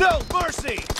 No mercy!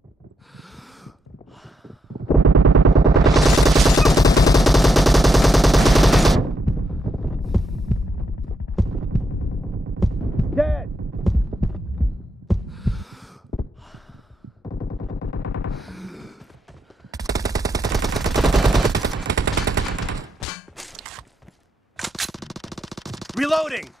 Reloading!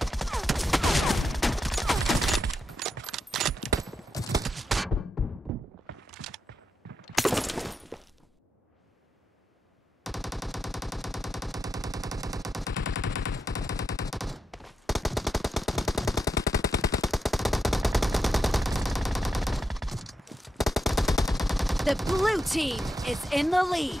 The blue team is in the lead.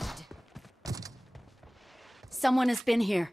Someone has been here.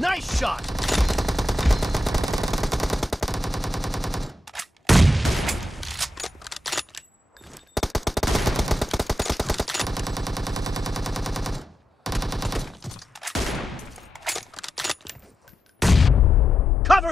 Nice shot!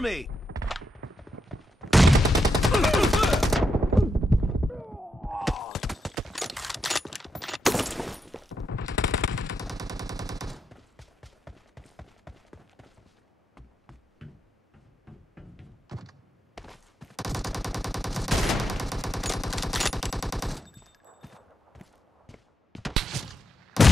Me!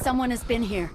Someone has been here.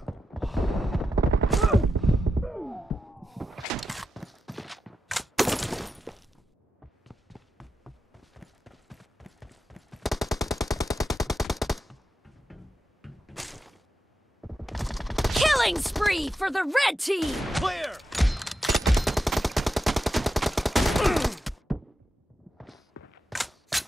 Killing spree for the red team! Clear!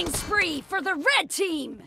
Killing spree for the red team!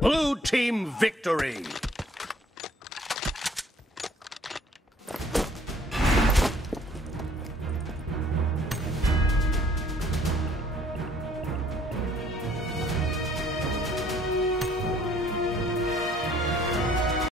Blue team victory!